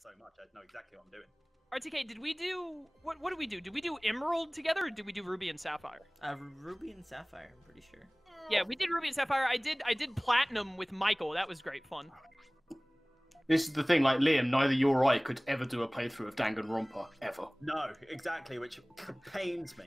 so much. I know exactly what I'm doing. RTK, did we do what? What did we do? Did we do Emerald together, or did we do Ruby and Sapphire? Uh, Ruby and Sapphire, I'm pretty sure. Yeah, we did Ruby and Sapphire. I did. I did Platinum with Michael. That was great fun. This is the thing, like Liam, neither you or I could ever do a playthrough of Danganronpa ever. No, exactly, which pains me.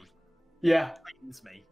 Yeah. Pains me.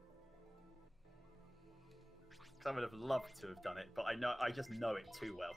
'Cause I would have loved to have done it, but I know I just know it too well.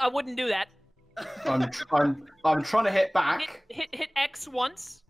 I wouldn't do that. I'm, tr- I'm, I'm trying to hit Hit, back. hit hit X once.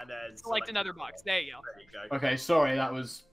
And then Select another box. There you go. There you go. Okay, sorry, that was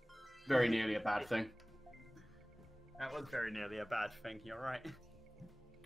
very nearly a bad thing. That was very nearly a bad thing. You're right.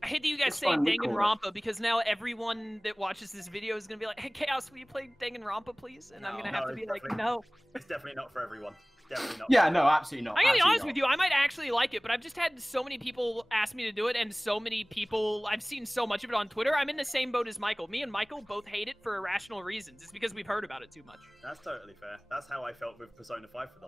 I hate that you guys It's say fine, we. Danganronpa because now everyone that watches this video is gonna be like, "Hey, Chaos, will you play Danganronpa, please?" And I'm gonna no, have to be like, definitely- "No." It's definitely not for everyone. Definitely not. Yeah, no, absolutely not. I'm gonna be honest not. with you. I might actually like it, but I've just had so many people ask me to do it, and so many people I've seen so much of it on Twitter. I'm in the same boat as Michael. Me and Michael both hate it for irrational reasons. It's because we've heard about it too much. That's totally fair. That's how I felt with Persona 5 for the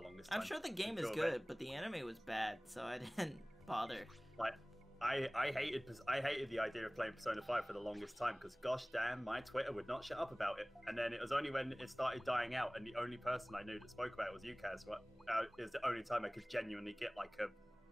longest time. I'm sure the game is Sure, good, but the anime was bad, so I didn't bother. Like, I, I hated Pers- I hated the idea of playing Persona 5 for the longest time because gosh damn, my Twitter would not shut up about it. And then it was only when it started dying out, and the only person I knew that spoke about it was you, Kaz. What uh, is the only time I could genuinely get like a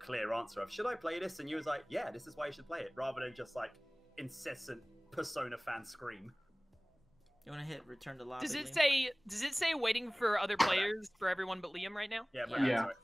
clear answer of should I play this? And you was like, yeah, this is why you should play it, rather than just like incessant Persona fan scream. You want to hit return to lobby? Does it Liam? say? Does it say waiting for other players for everyone but Liam right now? Yeah, Yeah. but Yeah. sorry.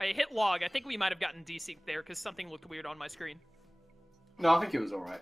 I hit log. I think we might have gotten desynced there because something looked weird on my screen. No, I think it was alright.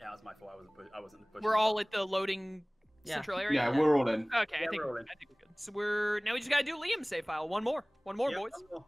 Yeah, it was my fault. I wasn't. pu- I wasn't. pushing We're all at the loading Yeah. central area. Yeah, we're all in. Okay, Yeah, I think we're all in. I think we're good. So we're now we just gotta do Liam's save file. One more, one more, Yep, boys. one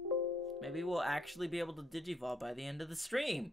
more. Maybe we'll actually be able to digivolve by the end of the stream.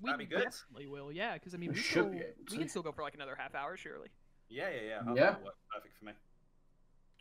We That'd be good. definitely will. Yeah, because I mean, We we, should still, be able we can still go for like another half hour, surely. Yeah, yeah, yeah. Yeah. That'll work Perfect for me.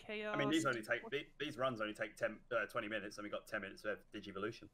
Chaos. I mean, these only take the- these runs only take 10, uh, 20 minutes, and we got ten minutes of Digivolution.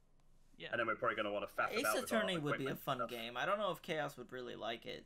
Yeah. And then we're probably going to want to faff Ace about Attorney would be a fun stuff. game. I don't know if Chaos would really like it.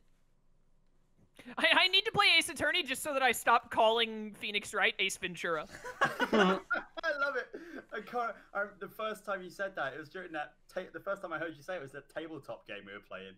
I, I need to play Ace Attorney just so that I stop calling Phoenix Wright Ace Ventura. I love it. I can't, I, the first time you said that, it was during that. Ta- the first time I heard you say it was the tabletop game we were playing.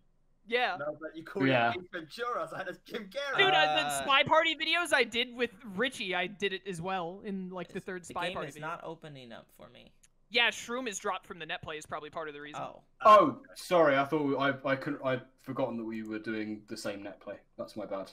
Yeah. And I was like, you called Yeah. it Ace Ventura. I was like, that's Jim Carrey. Dude, uh, the Spy Party videos I did with Richie, I did it as well in like the third The Spy game Party is video. not opening up for me. Yeah, Shroom is dropped from the net play is probably part of the reason. Oh. Oh, sorry. I thought I I couldn't. I'd forgotten that we were doing the same net play. That's my bad.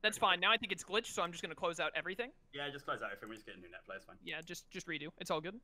That's fine. Now I think it's glitched, so I'm just gonna close out everything. Yeah, just close out everything. We just get a new net play. It's fine. Yeah, just just redo. It's all good.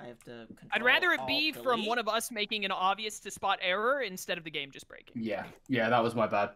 I have to. I'd rather it alt be from one of us making an obvious to spot error instead of the game just breaking. Yeah, yeah, that was my bad.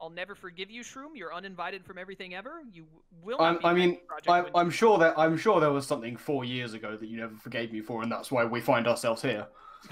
I'll never forgive you, Shroom. You're uninvited from everything ever. You w- will. I'm, Not be I mean, I'm, I'm sure that I'm sure there was something four years ago that you never forgave me for, and that's why we find ourselves here.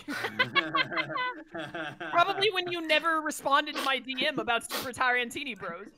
Probably when you never responded to my DM about Super Tyrantini Bros.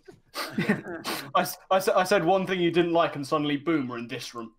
I I said one thing you didn't like, and suddenly, boom, we're in this room.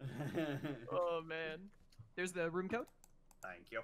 Oh man. There's the room code. Thank you.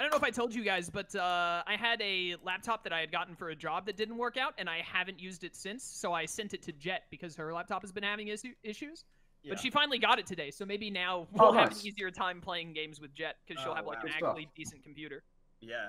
I don't know if I told you guys, but uh, I had a laptop that I had gotten for a job that didn't work out, and I haven't used it since. So I sent it to Jet because her laptop has been having issu- issues. Yeah. But she finally got it today, so maybe now Oh, we'll have nice. an easier time playing games with Jet because she'll Oh, have like wow. an Good actually decent computer. Yeah.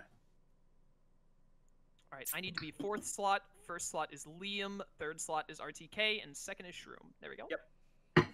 All right, I need to be fourth slot. First slot is Liam. Third slot is RTK, and second is Shroom. There we go. Yep.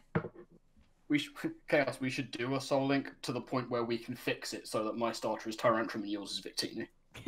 We sh- chaos. We should do a soul link to the point where we can fix it so that my starter is Tyrantrum and yours is Victini.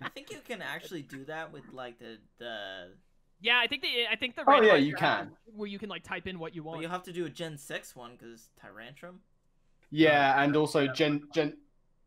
I think you can actually do that with like the the. Yeah, I think the I think the Oh, yeah, you can. where you can like type in what you But want. you have to do a Gen six one because Tyrantrum. Yeah, and also Yeah. Gen Gen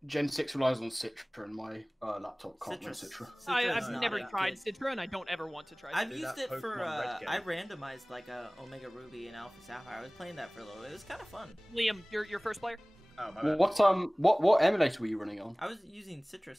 Gen six relies on Citra, and my uh, laptop can't run Citra. I, I've is not never tried good. Citra, and I don't ever want to try. I've used it for. Pokemon Red Uh. I randomized like a Omega Ruby and Alpha Sapphire. I was playing that for a little. Bit. It was kind of fun. Liam, you're your first player. Oh, my Well, bad. what um what what emulator were you running on? I was using Citra.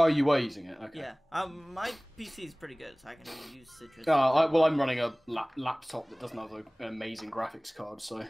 Oh, you were using it. Okay. Yeah. Um, my PC is pretty good, so I can use Citra. Uh, I, well, I'm running a lap, laptop that doesn't have a, an amazing graphics card, so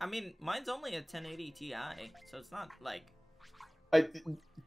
I mean, mine's only a 1080 Ti, so it's not like I,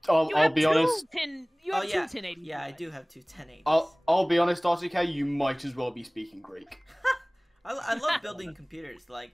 I'll, You I'll have be two honest. 10, you Oh, have yeah. two 1080. Yeah, I do have two 1080s. I'll, I'll be honest, RTK. You might as well be speaking Greek. I, I love building computers. Like,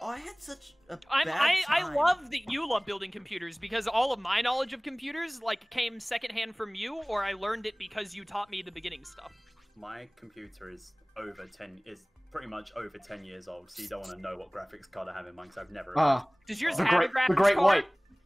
oh, I had such a I'm, bad I, I love that you love building computers because all of my knowledge of computers like came secondhand from you, or I learned it because you taught me the beginning stuff. My computer is over ten is pretty much over ten years old, so you don't want to know what graphics card I have in mine because I've never. Ah, Does yours the have great, a graphics the great card? white,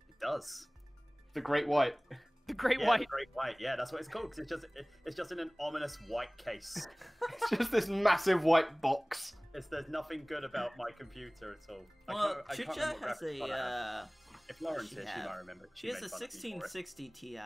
It does. the great white. The Great yeah, White. The great white. Yeah, that's what it's called. Because it's just it, it's just in an ominous white case. It's just this massive white box. It's there's nothing good about my computer at all. I Well, can't, I can't Chucha has a. card I. Uh, If Lauren's she here, she might remember. she has a made fun of me for it. 1660 Ti.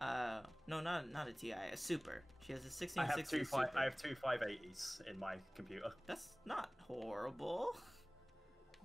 Uh, no, not not a Ti, a Super. She has a I have 1660 two five. Super. I have two 580s in my computer. That's not horrible.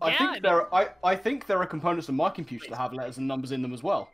I Yeah, think I there. Are, I I think there are components of my computer that have letters and numbers in them as well.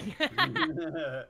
uh,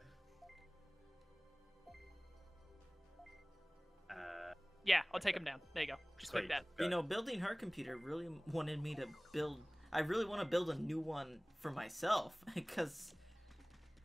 yeah, I'll take him down. There you go. Just like Sweet. that. You know, building her computer really wanted me to build. I really want to build a new one for myself because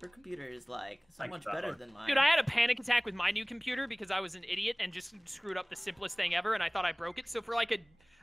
her computer is like so Thanks, much Pablo. better than mine. Dude, I had a panic attack with my new computer because I was an idiot and just screwed up the simplest thing ever, and I thought I broke it. So for like a,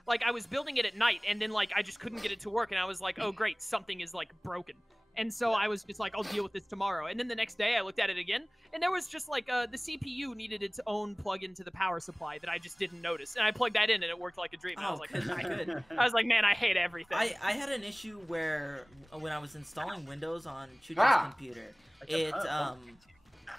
like I was building it at night, and then like I just couldn't get it to work, and I was like, oh great, something is like broken. And so I was just like, I'll deal with this tomorrow. And then the next day, I looked at it again, and there was just like uh, the CPU needed its own plug into the power supply that I just didn't notice, and I plugged that in, and it worked like a dream. And I Oh, was like, good, I, good. I was like, man, I hate everything. I, I had an issue where uh, when I was installing Windows on Chucha's Ah. computer, it um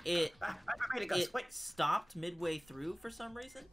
it I made it go. it Wait. stopped midway through for some reason,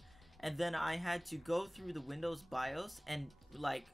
and then I had to go through the Windows BIOS and like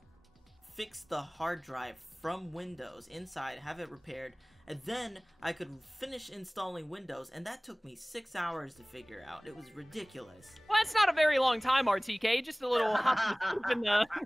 fix the hard drive from Windows inside, have it repaired, and then I could finish installing Windows, and that took me six hours to figure out. It was ridiculous. well, that's not a very long time, RTK. Just a little hop in the.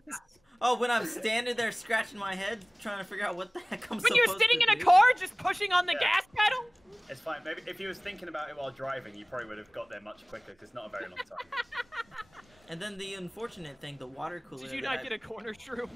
Oh, when I'm standing there scratching my head trying to figure out what the heck I'm when you're sitting to in a car, just pushing on the Yeah. gas pedal. It's fine. Maybe if you was thinking about it while driving, you probably would have got there much quicker because it's not a very long time. And then the unfortunate thing, the water cooler. Did you not I- get a corner shrew?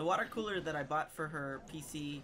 The water cooler that I bought for her PC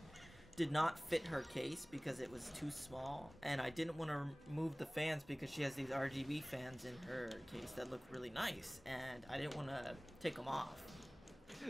did not fit her case because it was too small, and I didn't want to remove the fans because she has these RGB fans in her case that look really nice, and I didn't want to take them off.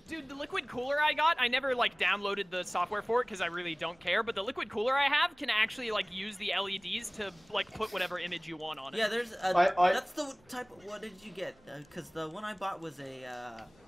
Dude, the liquid cooler I got, I never like downloaded the software for it because I really don't care. But the liquid cooler I have can actually like use the LEDs to like put whatever image you want on it. Yeah, there's a. I- I- That's the type. Of, what did you get? Because the one I bought was a. Uh, what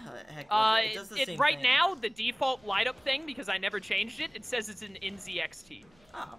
the heck? Uh, Was it? it, it does the it- same right thing. now the default light up thing because I never changed it. It says it's an NZXT. Oh.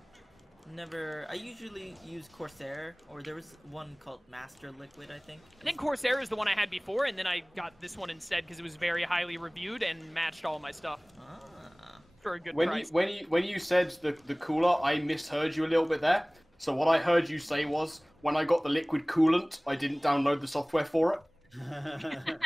Never. I usually use Corsair, or there was one called Master Liquid, I think. I think Corsair is the one I had before, and then I got this one instead because it was very highly reviewed and matched all my stuff Ah. for a good When you when you when you said the the cooler, I misheard you a little bit there. So what I heard you say was when I got the liquid coolant, I didn't download the software for it.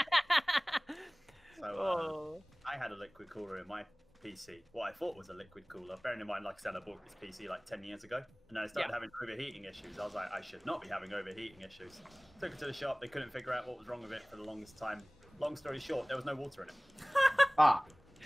so, uh, oh. I had a liquid cooler in my PC. What I thought was a liquid cooler. Bearing in mind, like I said, I bought this PC like 10 years ago, and then I started Yeah. having overheating issues. I was like, I should not be having overheating issues. Took it to the shop. They couldn't figure out what was wrong with it for the longest time. Long story short, there was no water in it. Ah,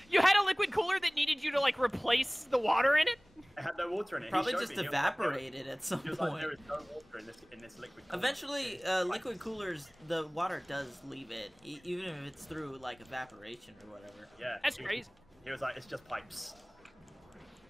You had a liquid cooler that needed you to like replace the water in it? It had no water in it. Probably just me. He like, evaporated at some He was like, point. there is no water in this in this liquid. cooler." Eventually, uh, liquid coolers, the water does leave it, e- even if it's through like evaporation or whatever. Yeah. That's he crazy. He was like, it's just pipes.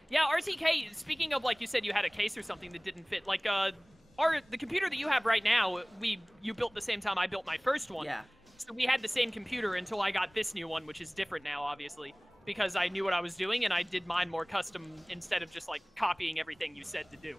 Yeah, RTK. Speaking of like you said, you had a case or something that didn't fit. Like uh, our the computer that you have right now, we you built the same time I built my first one. Yeah. So we had the same computer until I got this new one, which is different now, obviously, because I knew what I was doing and I did mine more custom instead of just like copying everything you said to do.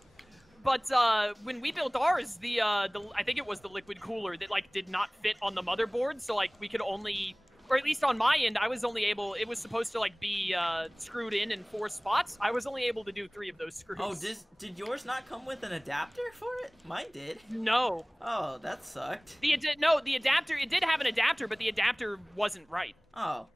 But uh, when we built ours, the uh, the I think it was the liquid cooler that like did not fit on the motherboard, so like we could only, or at least on my end, I was only able. It was supposed to like be uh, screwed in in four spots. I was only able to do three of those screws. Oh, did did yours not come with an adapter for it? Mine did. no. Oh, that sucked. The ad- no, the adapter. It did have an adapter, but the adapter wasn't right. Oh.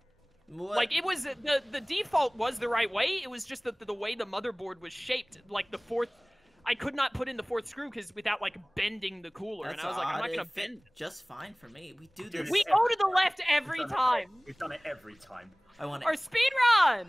What? Like it was the the default was the right way. It was just that the, the way the motherboard was shaped, like the fourth. I could not put in the fourth screw because without like bending the cooler, That's and I was like, I'm not gonna It bend. just fine for me. We do this. We go to the left every We've done it- time. We've done it every time. I want it. Our speed run.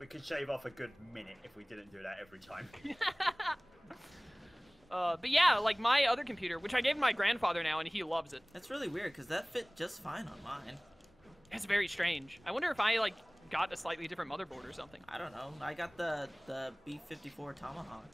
We could shave off a good minute if we didn't do that every time. uh, but yeah, like my other computer, which I gave my grandfather now, and he loves it. That's really weird because that fit just fine on mine. It's very strange. I wonder if I like got a slightly different motherboard or something. I don't know. I got the the B54 Tomahawk.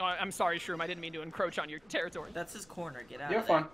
Oh, I'm sorry, Shroom. I didn't mean to encroach on your territory. That's his corner. Get out. You're of there. fine.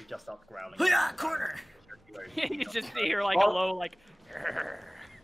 He just starts growling. Hoo-yah, corner. you just hear like Oh. a low like.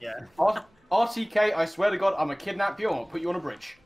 Yeah, R- RTK, I swear to God, I'm gonna kidnap you. I'm gonna put you on a bridge.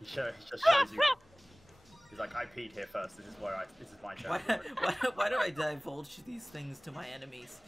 he, show, he just shows you. He's like, I peed here first. This is where I. This is my show. Why, why, why do I divulge these things to my enemies?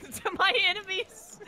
to my enemies.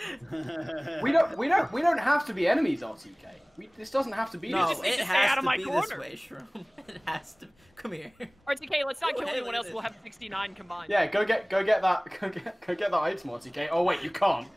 We don't, we don't, we don't have to be enemies, RTK. We, this doesn't have to be. No, this it has out of to my be corner. this way, Shroom. It has to. Come here. RTK, let's not kill hey, anyone else. We'll have 69 combined. Yeah, go get, go get that, go get, go get that item, RTK. Oh wait, you can't.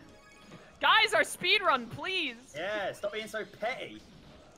Guys, our speed run, please. Yeah, stop being so petty.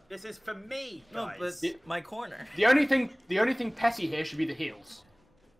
This is for me, No, but Y- my corner. The only thing, the only thing petty here should be the heals.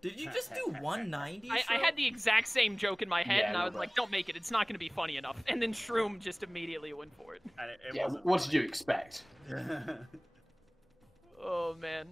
Did you just do 190? I, I had the exact same joke in my head, Yeah, and I was like, "Don't make it. It's not going to be funny enough." And then Shroom just immediately went for it. And it, it Yeah, wasn't what did you expect? Oh man,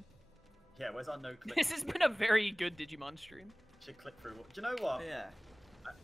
yeah, where's our no clip? this has been a very good Digimon stream. Should clip through. Do you know what? Yeah.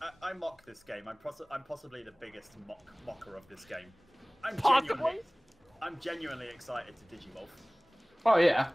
I, I, I mock this game. I'm, possi- I'm possibly the biggest mock mocker of this game. I'm Possibly? genuinely, I'm genuinely excited to Digivolve. Oh yeah.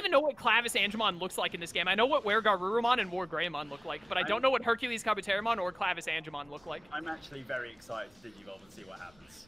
I don't even know what Clavis Angemon looks like in this game. I know what WereGarurumon and War Greymon look like, but I don't I'm- know what Hercules Kabuterimon or Clavis Angemon look like. I'm actually very excited to Digivolve and see what happens.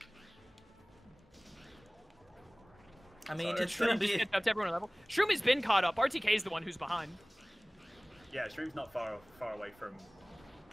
I mean, Sorry. it's gonna Shroom just be. up to everyone level. Shroom has been caught up. RTK is the one who's behind. Yeah, Shroom's not far far away from.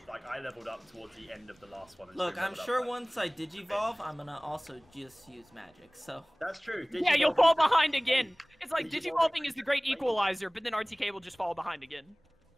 Like I leveled up towards the end of the last one. Look, I'm leveled up, sure like- once I digivolve, I'm gonna also just use magic. So That's true. Yeah, you'll fall behind again. It's like Digivolving Digivolving is the great equalizer, but then RTK will just fall behind again.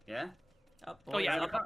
Yeah. up. Oh, yeah, I can't,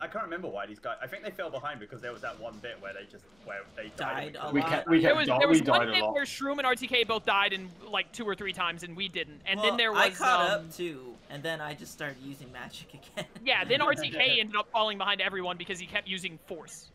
I can't remember why these guys. I think they fell behind because there was that one bit where they just where they Died died. a We lot. kept, we There kept, was di- there we was one died bit where Shroom and RTK both died in like two or three times, and we didn't. And Well, then there was I was caught um, up too, and then I just started using magic again. yeah. Then RTK ended up falling behind everyone because he kept using force.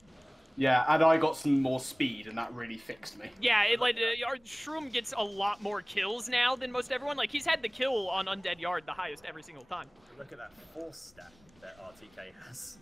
Yeah, and I got some more speed, and that really fixed me. Yeah, it like uh, Shroom gets a lot more kills now than most everyone. Like he's had the kill on Undead Yard the highest every single time. Look at that force stat that RTK has.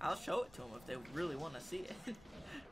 I'll show it to them if they really want to see it.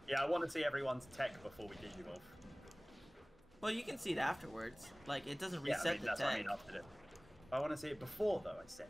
Yeah, I want to see everyone's tech before we digivolve. well, you can see it afterwards. Like it doesn't Yeah, reset I mean, the that's what I tag. mean after it. I want to say it before, though. I said.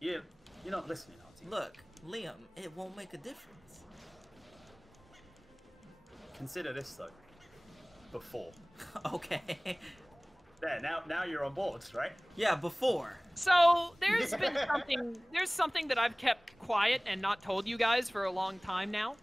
You, you're not listening, Artie. Look, Liam, it won't make a difference. Consider this though. Before. okay. There, now, now you're on board, right? yeah, before. So there's been something. There's something that I've kept quiet and not told you guys for a long time now,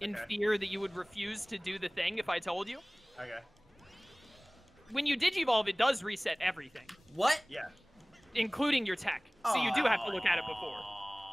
in Okay. fear that you would refuse to do the thing if I told you. Okay. When you digivolve, it does reset everything, What? Yeah, including your tech. So you do have to look at it before.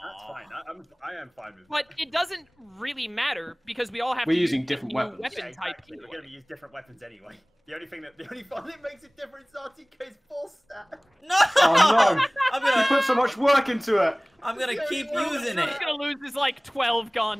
that's fine. I, I'm, I am fine with. But it doesn't really matter because we all have We're to using use different new weapons. weapon yeah, type exactly. We're anyway. gonna use different weapons anyway. The only thing that the only thing that makes it different is RTK's force stat. No! Oh no! I'm gonna, put so much work into it. I'm gonna Yeah, keep yeah, using yeah. it. He's gonna lose his like 12 gun.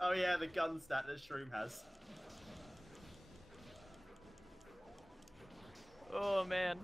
Oh yeah, the gun stat that Shroom has. Oh man.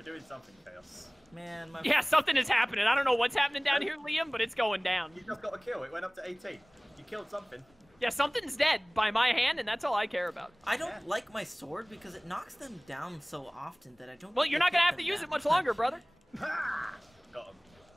We're doing something, Chaos. Man, my Yeah, something is happening. I don't know what's happening down here, Liam, but it's going down. You just got a kill. It went up to 18. You killed something. Yeah, something's dead by my hand, and that's all I care about. I don't Yeah. like my sword because it knocks them down so often that I don't. Well, you're not gonna have to use it much much. longer, brother. Ha! Got him.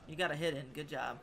You got a hit in. Good job.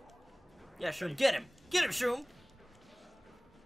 Yeah, Shroom, get him! Get him, Shroom!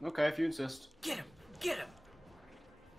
Okay, if you insist. Get him! Get him!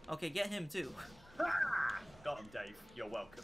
Okay, get him too. Ha! Got him, Dave. You're welcome.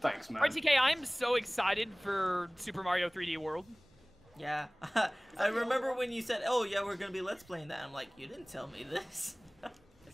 Thanks, man. RTK, I'm so excited for Super Mario 3D World. Yeah. I remember when you said, "Oh yeah, we're gonna be let's playing that." I'm like, you didn't tell me this.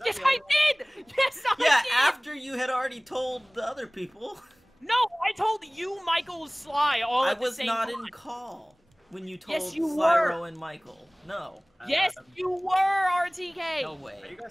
Yes, I did! Yes, I yeah, did! after you had already told the other people. No, I told you, Michael Sly, all I at the was not in call when you told Yes, you Slyro were. and Michael. No. Yes, um, you were, RTK! No Are you way. guys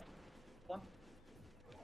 one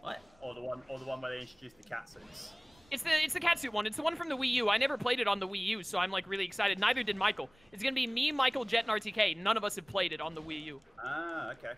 What? or the one or the one where they introduced the cat suits? It's the it's the catsuit one. It's the one from the Wii U. I never played it on the Wii U, so I'm like really excited. Neither did Michael. It's gonna be me, Michael, Jet, and RTK. None of us have played it on the Wii U. Ah, okay.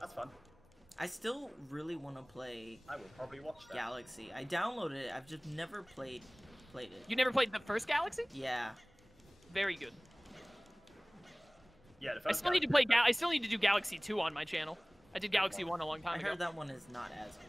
That's fun. I still really want to play I will probably watch that. Galaxy. I downloaded it. I've just never played played it. You never played the first Galaxy? Yeah. Very good. Yeah, the I first still need to play. Ga- I still need to do Galaxy 2 on my channel. I did Galaxy 1 a long I time ago. heard that one is not as good.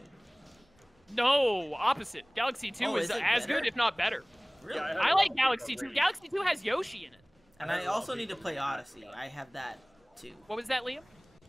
No, opposite. Galaxy 2 Oh, is, is as better? good, if not better. Really? I heard I a lot like Galaxy 2. really- Galaxy 2 has Yoshi in it. and I heard I a lot also need to play Odyssey. that. I have that too. What was that, Liam?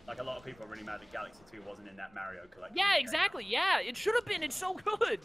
Like a lot of people are really mad that Galaxy 2 wasn't in that Mario collection. Yeah, exactly. Yeah, it should have been. It's so good.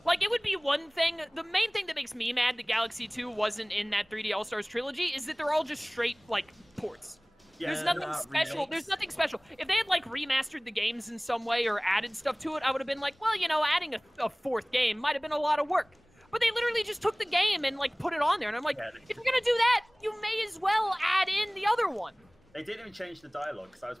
Like, it would be one thing. The main thing that makes me mad that Galaxy 2 wasn't in that 3D All Stars trilogy is that they're all just straight, like, ports. Yeah, There's nothing not special. remakes. There's nothing special. If they had like remastered the games in some way or added stuff to it, I would have been like, well, you know, adding a, a fourth game might have been a lot of work. But they literally just took the game and like put it on there, and I'm like, Yeah, they- if you're gonna do that, you may as well add in the other one. They didn't even change the dialogue because I was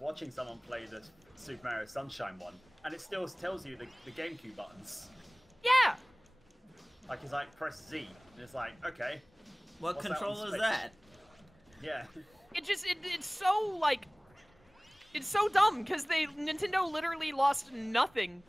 watching someone play the Super Mario Sunshine one, and it still tells you the, the GameCube buttons. Yeah. Like it's like press Z, and it's like okay, What What's control one is that? yeah. It just it, it's so like it's so dumb because they Nintendo literally lost nothing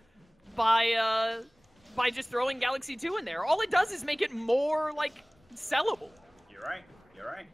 by uh by just throwing Galaxy 2 in there. All it does is make it more like sellable. You're right. You're right.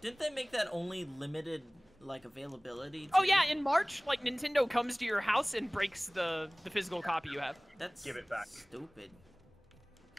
Didn't they make that only limited like availability? Oh yeah, in March, like Nintendo comes to your house and breaks the the physical copy you have. That's Give it back. Stupid.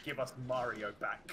Give us Mario back.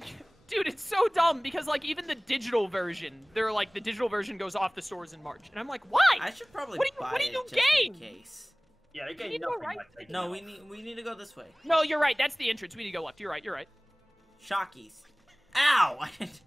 Dude, it's so dumb because like even the digital version, they're like the digital version goes off the stores in March, and I'm like, why? I should probably What do you- buy what do it you just gain? in case. Yeah, they need gave nothing right by No, we need we need to go this way. No, you're right. That's the entrance. We need to go left. You're right. You're right. Shockies. Ow!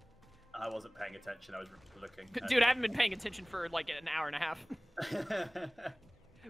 I wasn't paying attention. I was looking. Dude, I haven't been paying attention for like an hour and a half.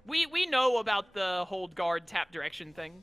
We we know about the hold guard tap direction thing.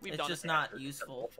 We've it's done just it. not That's useful.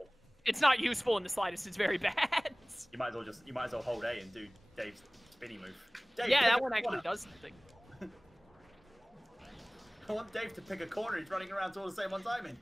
It's not useful in the slightest. It's very bad. You might as well just you might as well hold A and do Dave's spinny move. Dave, yeah, that one actually does something. I want Dave to pick a corner. He's running around to all the same ones I'm in.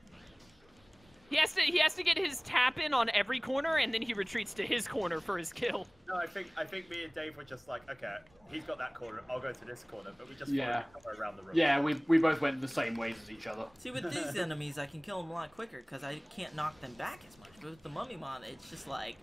He has to he has to get his tap in on every corner, and then he retreats to his corner for his kill. No, I think I think me and Dave were just like, okay, he's got that corner. I'll go to this corner, but we just Yeah. followed each around the room. Yeah, we, we both went the same ways as each other. See, with these enemies, I can kill them a lot quicker because I can't knock them back as much. But with the Mummymon, it's just like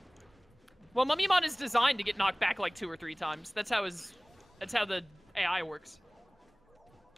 Well, Mummymon is designed to get knocked back like two or three times. That's how his that's how the AI works.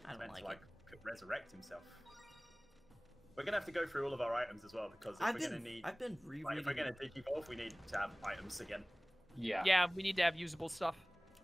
I don't like to like it. could resurrect himself. We're gonna have to go through all of our items as well because if I've we're been gonna need, I've been like, rereading. if we're gonna digivolve, we need to have items again. Yeah. Yeah, we need to have usable stuff.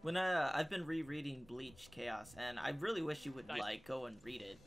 When uh, I've been rereading Bleach Chaos, and I really wish you would Nice. like go and read it,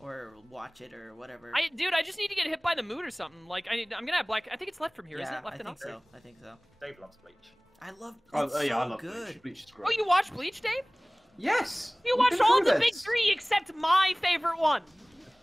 or watch it, or whatever. I dude, I just need to get hit by the mood or something. Like I need, I'm gonna have black. I think it's left from here, yeah, not it? Left I and think up. so. I think so. Dave loves Bleach. I love. Oh, it's oh, yeah, so I love good. Bleach. Bleach is great. Oh, you watched Bleach, Dave? Yes. You we've watched all through the big three except my favorite one.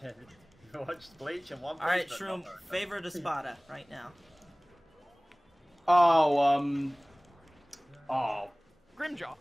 you watched Bleach and one. All right, Piece, but Shroom, not Naruto. favorite Espada right now. Oh, um. Oh, Grimmjow.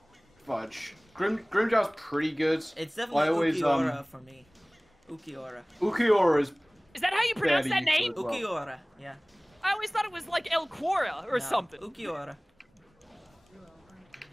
fudge. Grim Grimmjow's pretty good. It's definitely I always, Ulquiorra um, for me. Ulquiorra. Ulquiorra is Is that how you pronounce that name? Well. Ulquiorra. Yeah. I always thought it was like El Quora or No, something. Ulquiorra.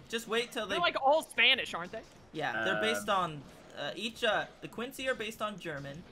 Just wait till they. They're like all Spanish, aren't they? Yeah, they're based on uh, each. Uh, the Quincy are based on German.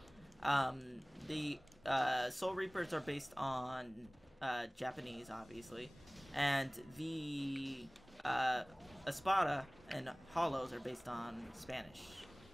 Um, the uh, Soul Reapers are based on uh, Japanese, obviously, and the uh, Espada and Hollows are based on Spanish.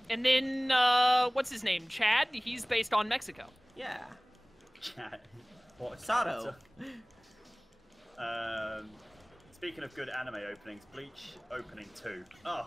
And then uh, what's his name? Chad. He's based on Mexico. Yeah, Chat. What Sato. Um, speaking of good anime openings, Bleach opening two. Oh,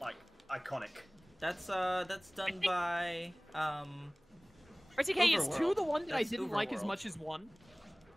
like iconic. That's uh, that's done by um, RTK is two the one that I didn't like as much as one,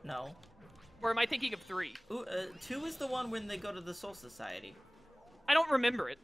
no. or am I thinking of three? Ooh, uh, two is the one when they go to the Soul Society. I don't remember it.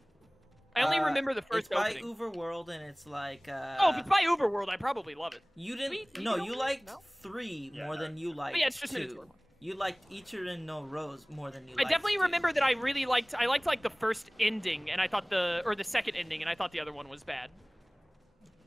I only Uh, remember the first it's by opening. UVERworld, and it's like uh, oh, if it's by UVERworld, I probably love it. You didn't. Three- three no, don't you liked No? three Yeah, more no. than you liked yeah, it's just two. Minotaur. You liked Ichirin no Rose more than you. I liked definitely two. remember that I really liked. I liked like the first ending, and I thought the or the second ending, and I thought the other one was bad.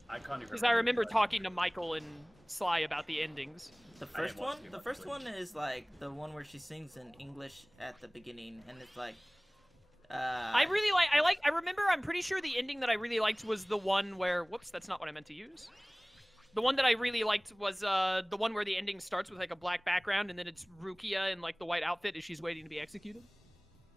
I can't even. Because I remember like- talking to Michael and Sly about the endings. the first one. The first one is like the one where she sings in English at the beginning, and it's like, Uh, I really like. I like. I remember. I'm pretty sure the ending that I really liked was the one where. Whoops, that's not what I meant to use. The one that I really liked was uh the one where the ending starts with like a black background and then it's Rukia in like the white outfit as she's waiting to be executed.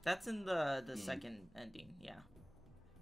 That's in the the Hmm. second ending. Yeah.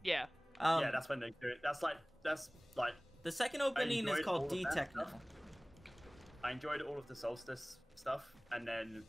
Yeah. Um, yeah, that's when they do it. That's like that's like the second opening is called D that Techno. I enjoyed all of the Solstice stuff, and then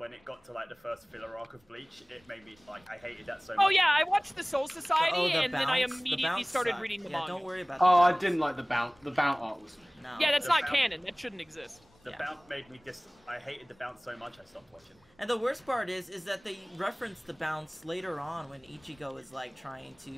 when it got to like the first filler arc of Bleach, it made me like I hated that so oh, much. Oh yeah, I watched the Soul Society Oh, the and then I bounce- the immediately started sucked. reading the yeah, manga. Don't worry about. the Oh, I didn't like the bounce. The bounce art was. No. Yeah, that's The not bounce- canon. That shouldn't exist. The Yeah. bounce made me dis. I hated the bounce so much I stopped watching. And the worst part is, is that they reference the bounce later on when Ichigo is like trying to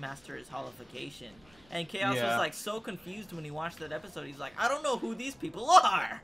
master his hollowfication, and Chaos was like so confused when he watched that episode. He's like, I don't know who these people are.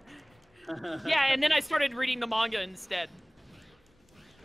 Yeah, and then I started reading the manga instead.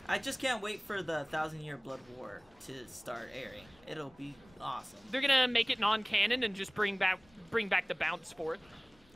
I just can't wait for the Thousand Year Blood War to start airing. It'll be awesome. They're gonna make it non-canon and just bring back bring back the bounce sport.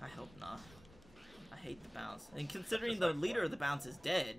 I hope not. I hate the bounce, and considering Just the leader what? of the bounce is dead.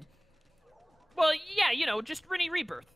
Well, yeah, you know, just Rennie Rebirth.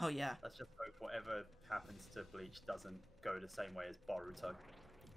Oh yeah. Let's just hope whatever happens to Bleach doesn't go the same way as Boruto.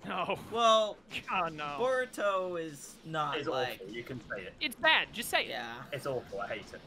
No. Well, Oh no. Boruto is not It's like. awful. You can say it. It's bad. Just say it. Yeah. It's awful. I hate it.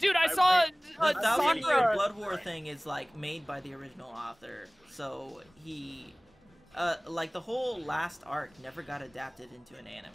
Dude, I I saw re- The uh, Thousand Year Blood War thing is like made by the original author, so he, uh, like the whole last arc never got adapted into an anime.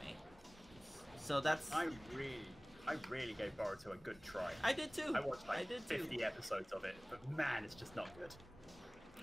So that's I really, I really gave Boruto a good try. I did too. I watched I like did too. 50 episodes of it, but man, it's just not good.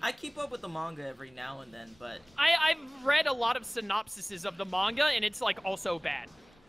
I keep up with the manga every now and then, but I I've read a lot of synopsises of the manga, and it's like also bad.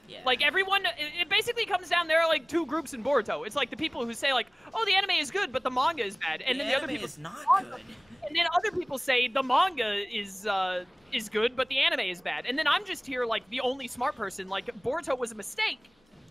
yeah. Like everyone, it, basically comes down there are like two groups in Boruto. It's like the people who say like, oh, the anime is good, but the manga is bad, and the then the other people is not manga- good. And then other people say the manga is uh, is good, but the anime is bad. And then I'm just here like the only smart person. Like Boruto was a mistake,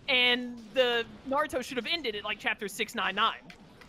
and the Naruto should have ended at like chapter six nine nine.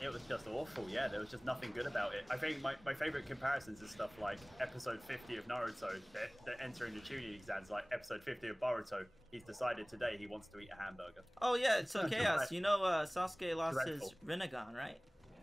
It was just awful. Yeah, there was just nothing good about it. I think my, my favorite comparisons is stuff like episode 50 of Naruto. They're, they're entering the Chunin exams. Like episode 50 of Boruto. He's decided today he wants to eat a hamburger. Oh yeah, it's so chaos. You know, uh, Sasuke lost Dreadful. his Rinnegan, right?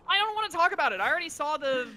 I don't want to talk about it. I already saw the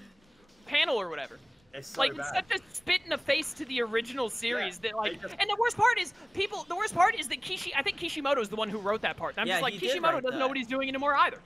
panel or whatever. It's so like it's bad. such a spit in the face to the original series Yeah, that like just- and the worst part is people the worst part is that Kishi I think Kishimoto is the one who wrote that part. And I'm Yeah, just like he did Kishimoto doesn't know what he's doing anymore either.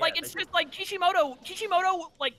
Yeah, like they it's just like Kishimoto Kishimoto like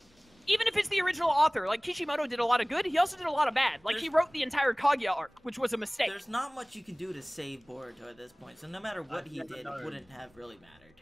even if it's the original author, like Kishimoto did a lot of good, he also did a lot of bad. Like he wrote the entire Kaguya arc, which was a mistake. There's not much you can do to save Boruto at this point, so no matter what I've he did, known. it wouldn't have really mattered.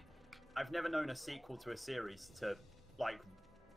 I've never known a sequel to a series to like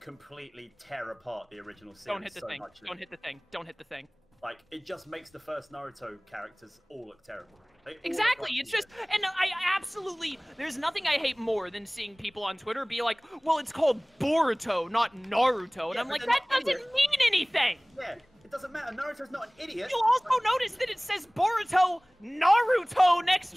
completely tear apart the original series Don't hit the so thing. much. Don't hit the thing. Don't hit the thing. Like it just makes the first Naruto characters all look terrible. They all look Exactly. It's just, and I I absolutely, there's nothing I hate more than seeing people on Twitter be like, well, it's called Boruto, not Naruto. And Yeah, I'm like, that doesn't idiots. mean anything. yeah. It doesn't matter. Naruto's not an idiot. You also notice that it says Boruto, Naruto Next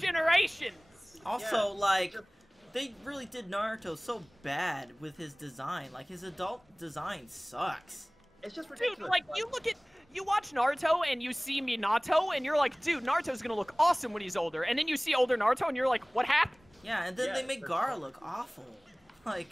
Generation. Also, like, they really did Naruto so bad with his design. Like, his adult design sucks. It's just ridiculous. Dude, ridiculous. like, you look at, you watch Naruto and you see Minato and you're like, dude, Naruto's gonna look awesome when he's older. And then you see older Naruto and you're like, what happened? Yeah, and then Yeah, they make that's Gaara true. look awful. Like,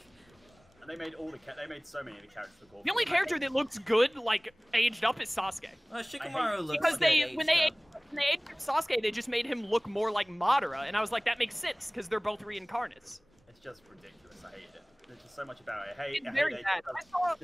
And they made all the they made so many of the characters look awful. The only character that looks good, like, aged up is Sasuke. uh, Shikamaru looks because they when they up. when they aged Sasuke, they just made him look more like Madara, and I was like, that makes sense because they're both reincarnates. It's just ridiculous. I hate it. There's just so much about it. I hate. It's I hate very it. bad. I saw.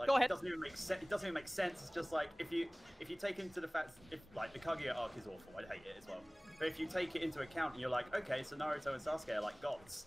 Like, Go ahead. It doesn't even make sense. It doesn't even make sense. It's just like if you if you take into the fact if like the Kaguya arc is awful. I hate it as well. But if you take it into account and you're like, okay, so Naruto and Sasuke are like gods,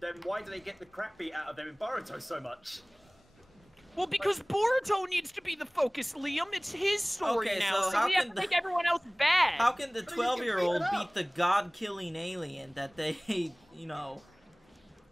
then why do they get the crap beat out of them in Boruto so much? Well, because Boruto needs to be the focus, Liam. It's his story Okay, now, so so, we have to the- make everyone else bad. How can the 12 year old beat beat the god killing alien that they, you know,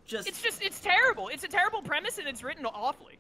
just. It's just, it's terrible. It's a terrible premise, and it's written awfully.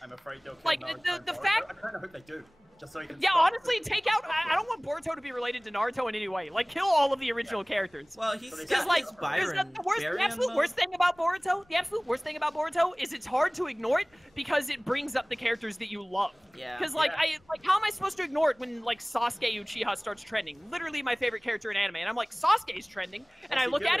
I'm afraid they'll kill Like, the- Naruto the- and the fact- I kind of hope they do, just so he can. Yeah, stop. honestly, take out. I, I don't want Boruto to be related to Naruto in any way. Like, kill all of the original characters. well, he's So they got just, like, his There's Byron. the, the worst, the absolute though. worst thing about Boruto, the absolute worst thing about Boruto is it's hard to ignore it because it brings up the characters that you love. Yeah. Because like Yeah. I like how am I supposed to ignore it when like Sasuke Uchiha starts trending? Literally my favorite character in anime, and I'm like Sasuke's trending, and What's I he look at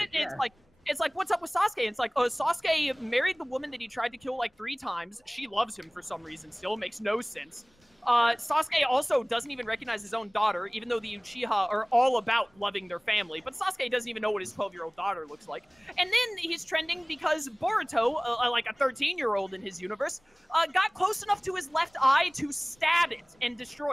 it and it's like it's like, what's up with Sasuke? It's like, oh, Sasuke married the woman that he tried to kill like three times. She loves him for some reason. Still makes no sense. Uh, Sasuke also doesn't even recognize his own daughter, even though the Uchiha are all about loving their family. But Sasuke doesn't even know what his 12-year-old daughter looks like. And then he's trending because Boruto, uh, like a 13-year-old in his universe, uh, got close enough to his left eye to stab it and destroy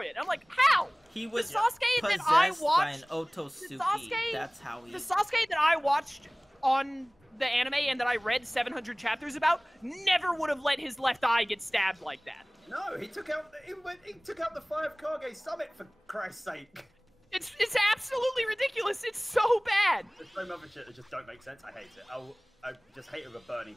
it. I'm like, how? He was the Sasuke that I by watched, an Otsutsuki. Sasuke- That's how he. the Sasuke that I watched on the anime and that I read 700 chapters about, never would have let his left eye get stabbed like that. No, he took out the, he went he took out the five Kage summit for Christ's sake. It's it's absolutely ridiculous. It's so bad. There's so much shit that just don't make sense. I hate it. I, I just hate it with a burning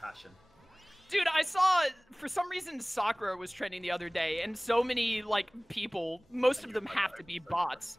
passion. Dude, I saw for some reason Sakura was trending the other day, and so many like people, most of them have to be bots,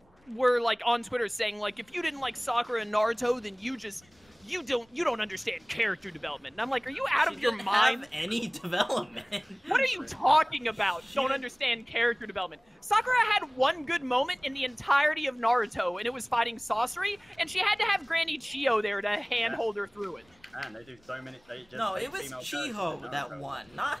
were like on Twitter saying like, if you didn't like Sakura and Naruto, then you just you don't you don't understand character development. And I'm like, are you out She of your didn't mind? Have any development. What are you talking about? Don't understand character development. Sakura had one good moment in the entirety of Naruto, and it was fighting Sasori, and she had to have Granny Chiyo there to handhold her through it. Man, they do so many. They just no, it was female characters in Chiho that Naruto. won, not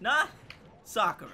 not Sakura.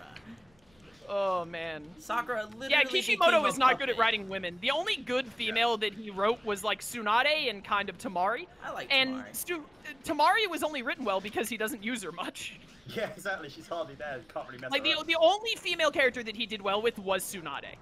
Oh man. Sakura literally. Yeah, Kishimoto is not good at writing women. The only good female that he wrote was like Tsunade and kind of Temari. I like And Temari. Stu- Temari was only written well because he doesn't use her much. Yeah, exactly. She's hardly there. Can't really mess Like her the up. the only female character that he did well with was Tsunade,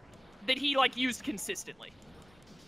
that he like used consistently.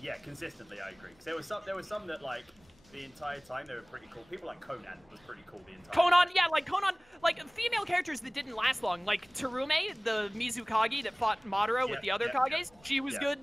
Yeah, consistently, I agree. 'Cause there was some, there was some that like the entire time they were pretty cool. People like Konan was pretty cool the entire. Konan, time. yeah, like Konan, like female characters that didn't last long, like Terumi, the Mizukage that fought Madara with the other yeah, yeah. Kages. She was Yeah. good.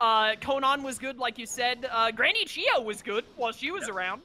Uh, Konan was good, like you said. Uh, Granny Chiyo was good while she was Yeah. around.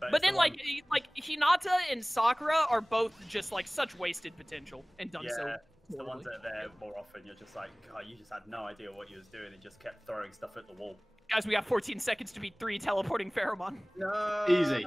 But, But it's the then, like, one- like Hinata and Sakura are both just like such wasted potential and done yeah, so. the ones that are there more often. You're just like, God, you just had no idea what you was doing and just kept throwing stuff at the wall. Guys, we got 14 seconds to beat three teleporting Pheromon. No. Easy.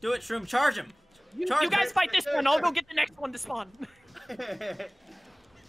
Do it, Shroom. Charge him. You, Charge you guys him. fight this one. I'll go get the next one to spawn. get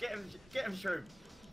him, get him, Shroom.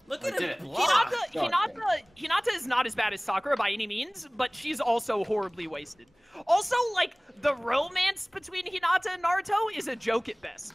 Look at did him it. block. Hinata, Hinata, Hinata is not as bad as Sakura by any means, but she's also horribly wasted. Also, like the romance between Hinata and Naruto is a joke at best.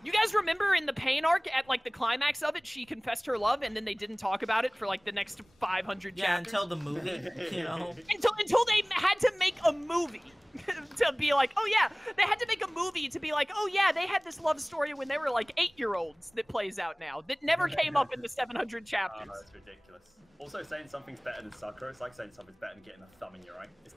Awful. You guys remember in the Pain arc, at like the climax of it, she confessed her love, and then they didn't talk about it for like the next 500 Yeah, chapters. until the movie, you know. until until they had to make a movie to be like, oh yeah, they had to make a movie to be like, oh yeah, they had this love story when they were like eight year olds that plays out now that never came up in the 700 Oh chapters. no, it's ridiculous. Also, saying something's better than Sakura, it's like saying something's better than getting a thumb in your eye. It's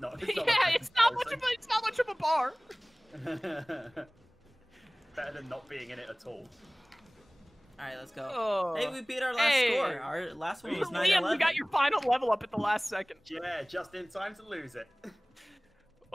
not. It's not yeah, it's not much of a it's not much of a bar. A. better than not being in it at all. All right, let's go. Oh. Hey, we beat our last Hey. score. Our last one was 9 Liam, you got your final level up at the last second. Yeah, just in time to lose it.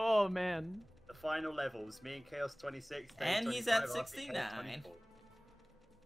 Oh man. The final levels, me and Chaos 26. And he's at 69.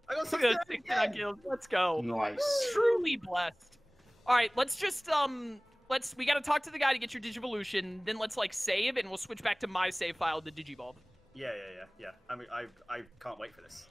I got 69 at 69 kills. Let's go. Nice. Truly blessed. All right, let's just um let's we got to talk to the guy to get your digivolution, then let's like save and we'll switch back to my save file to digivolve. Yeah, yeah, yeah, yeah. I mean, I, I can't wait for this.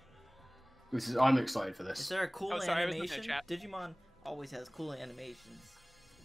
This is. I'm excited for this. Is there a cool Oh, sorry, I was looking at animation? chat. Digimon always has cool animations.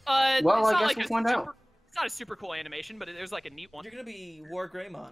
Uh, Well, it's I not guess like we'll a find out. super- It's not a super cool animation, but there's like a neat one. You're gonna be War Greymon.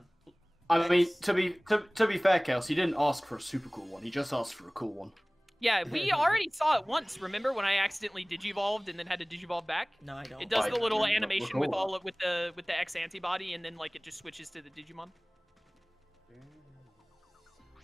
I mean, to be to, to be fair, Chaos, he didn't ask for a super cool one. He just asked for a cool one. Yeah, we already saw it once. Remember when I accidentally digivolved and then had to digivolve back? No, I don't. It does I the little animation with all of, with the with the X antibody, and then like it just switches to the Digimon.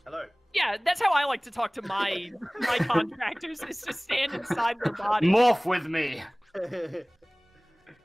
Hello. Yeah, that's how I like to talk to my my contractors is to stand inside their body. Morph with me.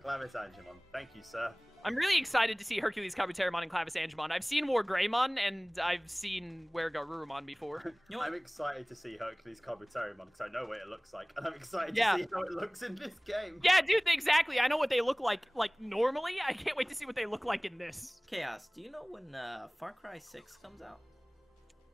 Clavis Angemon. Thank you, sir. I'm really excited to see Hercules, Kabuterimon, and Clavis Angemon. I've seen War Greymon and I've seen WereGarurumon before. You know? I'm excited to see Hercules Kabuterimon because I know what it looks like, and I'm excited Yeah. to see how it looks in this game. yeah, dude, exactly. I know what they look like like normally. I can't wait to see what they look like in this. Chaos. Do you know when uh, Far Cry 6 comes out?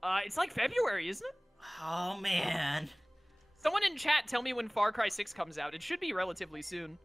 Uh, it's like February, isn't it? Oh man. Someone in chat tell me when Far Cry 6 comes out. It should be relatively soon.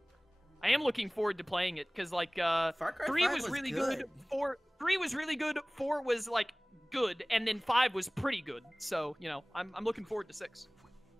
I am looking forward to playing it because like uh Far Cry 3 was, was really good. good. 4 3 was really good. 4 was like good and then 5 was pretty good. So, you know, I'm I'm looking forward to 6.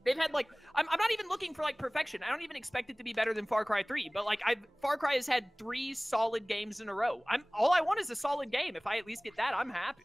They've had like I'm, I'm not even looking for like perfection. I don't even expect it to be better than Far Cry 3, but like I've Far Cry has had three solid games in a row. I'm all I want is a solid game. If I at least get that, I'm happy.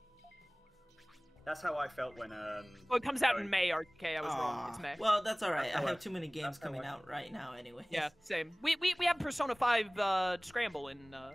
That's how I felt when um. Oh, it comes out in May, RK. I was wrong. It's May. Well, that's all right. That's I have too many games coming I- out right now, anyway. Yeah, same. We, we, we have Persona 5 uh, Scramble in. Uh,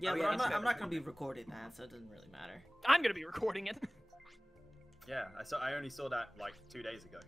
Yeah, Oh, but yeah, I'm not. I'm not gonna be recording that, so it doesn't really matter. I'm gonna be recording it. Yeah, I saw. I only saw that like two days ago.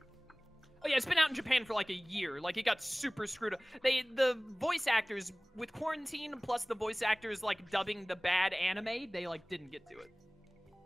Oh yeah, it's been out in Japan for like a year. Like it got super screwed up. They the voice actors with quarantine plus the voice actors like dubbing the bad anime, they like didn't get to it.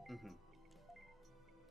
hmm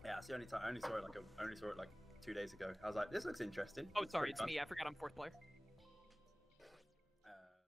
Yeah, it's the only time I only saw it like a, I only saw it like two days ago. I was like, this looks interesting. Oh It's sorry, it's fun. me. I forgot I'm fourth player.